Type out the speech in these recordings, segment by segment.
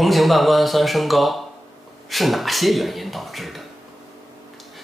同型半胱氨酸升高是哪些原因导致的？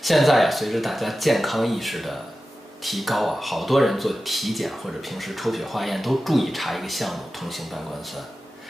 现在呀，随着大家健康意识的提高啊，好多人做体检或者平时抽血化验都注意查一个项目——同型半胱氨酸，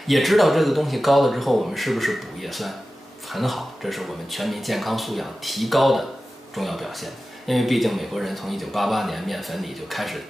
也知道这个东西高了之后，我们是不是补叶酸？很好，这是我们全民健康素养提高的重要表现。因为毕竟美国人从一九八八年面粉里就开始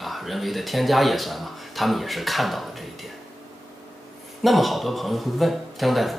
啊人为的添加叶酸嘛，他们也是看到了这一点。那么好多朋友会问江大夫，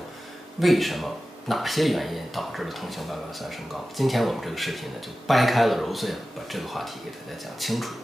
为什么哪些原因导致了同型半胱氨酸升高？今天我们这个视频呢就掰开了揉碎了，把这个话题给大家讲清楚。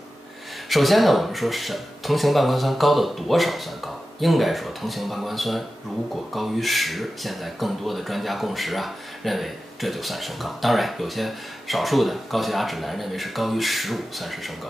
首先呢，我们说是同型半胱氨酸高到多少算高？应该说，同型半胱氨酸如果高于十，现在更多的专家共识啊，认为这就算升高。当然，有些少数的高血压指南认为是高于十五算是升高。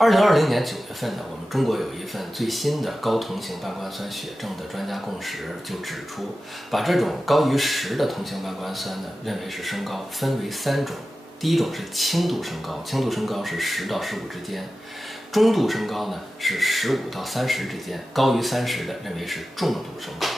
二零二零年九月份呢，我们中国有一份最新的高同型半胱氨酸血症的专家共识，就指出，把这种高于十的同型半胱氨酸呢，认为是升高，分为三种。第一种是轻度升高，轻度升高是十到十五之间；中度升高呢是十五到三十之间；高于三十的认为是重度升高。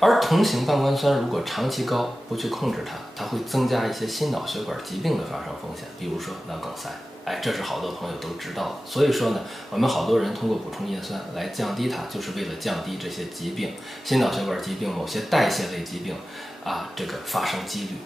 而同型半胱氨酸如果长期高，不去控制它，它会增加一些心脑血管疾病的发生风险，比如说脑梗塞。哎，这是好多朋友都知道的。所以说呢，我们好多人通过补充叶酸来降低它，就是为了降低这些疾病、心脑血管疾病、某些代谢类疾病啊这个发生几率。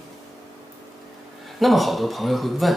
那么好多朋友会问，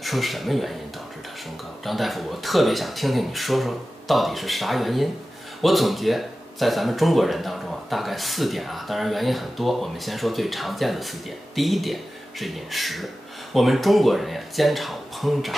说什么原因导致它升高？张大夫，我特别想听听你说说到底是啥原因。我总结在咱们中国人当中啊，大概四点啊，当然原因很多。我们先说最常见的四点。第一点是饮食，我们中国人呀，煎炒烹炸。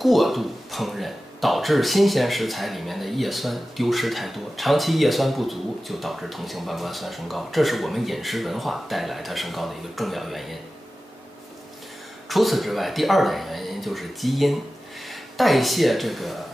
过度烹饪导致新鲜食材里面的叶酸丢失太多，长期叶酸不足就导致同型半胱氨酸升高，这是我们饮食文化带来它升高的一个重要原因。除此之外，第二点原因就是基因代谢这个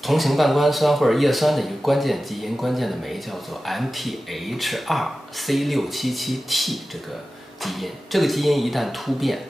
同型半胱氨酸或者叶酸的一个关键基因，关键的酶叫做 MTHR-C677T 这个基因，这个基因一旦突变。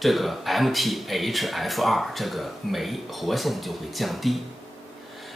这个 MTHFR 这个酶活性就会降低，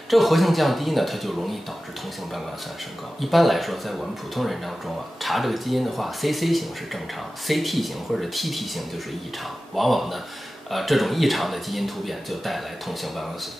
这个活性降低呢，它就容易导致同型半胱氨酸升高。一般来说，在我们普通人当中啊，查这个基因的话，CC 型是正常，CT 型或者 TT 型就是异常。往往呢，呃，这种异常的基因突变就带来同型半胱酸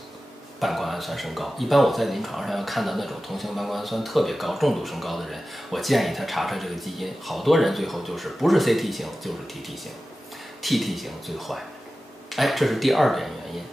半胱氨酸升高。一般我在临床上要看到那种同型半胱氨酸特别高、重度升高的人，我建议他查查这个基因。好多人最后就是不是 CT 型就是 TT 型。T T 型最坏，哎，这是第二点原因，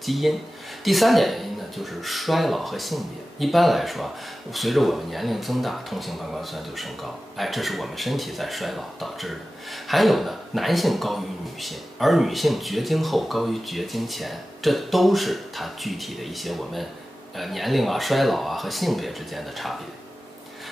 基因。第三点原因呢，就是衰老和性别。一般来说啊，随着我们年龄增大，同型半胱氨酸就升高，哎，这是我们身体在衰老导致的。还有呢，男性高于女性，而女性绝经后高于绝经前，这都是它具体的一些我们呃年龄啊、衰老啊和性别之间的差别。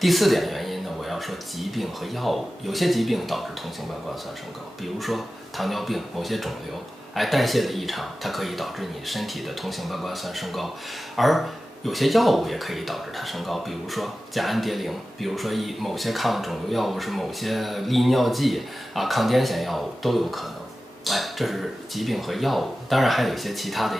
第四点原因呢，我要说疾病和药物，有些疾病导致同型半胱氨酸升高，比如说糖尿病、某些肿瘤，哎，代谢的异常，它可以导致你身体的同型半胱氨酸升高，而有些药物也可以导致它升高，比如说甲氨蝶呤，比如说一某些抗肿瘤药物是某些利尿剂啊、抗癫痫药物都有可能，哎，这是疾病和药物，当然还有一些其他的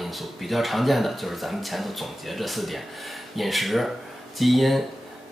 因素，比较常见的就是咱们前头总结这四点：饮食、基因。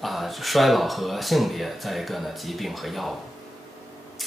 啊，衰老和性别，再一个呢，疾病和药物。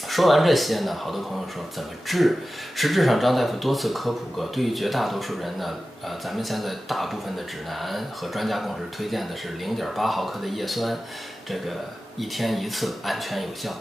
说完这些呢，好多朋友说怎么治？实质上，张大夫多次科普过，对于绝大多数人呢，呃，咱们现在大部分的指南和专家共识推荐的是零点八毫克的叶酸，这个一天一次，安全有效。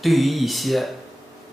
对于一些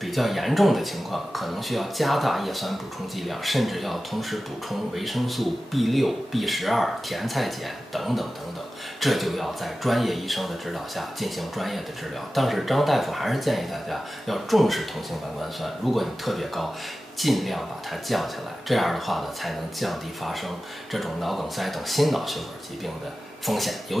比较严重的情况，可能需要加大叶酸补充剂量，甚至要同时补充维生素 B 六、B 十二、甜菜碱等等等等，这就要在专业医生的指导下进行专业的治疗。但是张大夫还是建议大家要重视同型半胱氨酸，如果你特别高，尽量把它降下来，这样的话呢，才能降低发生这种脑梗塞等心脑血管疾病的风险，尤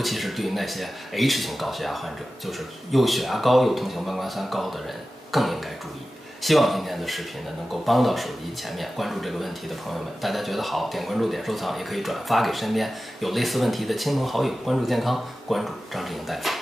其是对于那些 H 型高血压患者，就是又血压高又同型半胱氨酸高的人。更应该注意。希望今天的视频呢，能够帮到手机前面关注这个问题的朋友们。大家觉得好，点关注、点收藏，也可以转发给身边有类似问题的亲朋好友。关注健康，关注张志英大夫。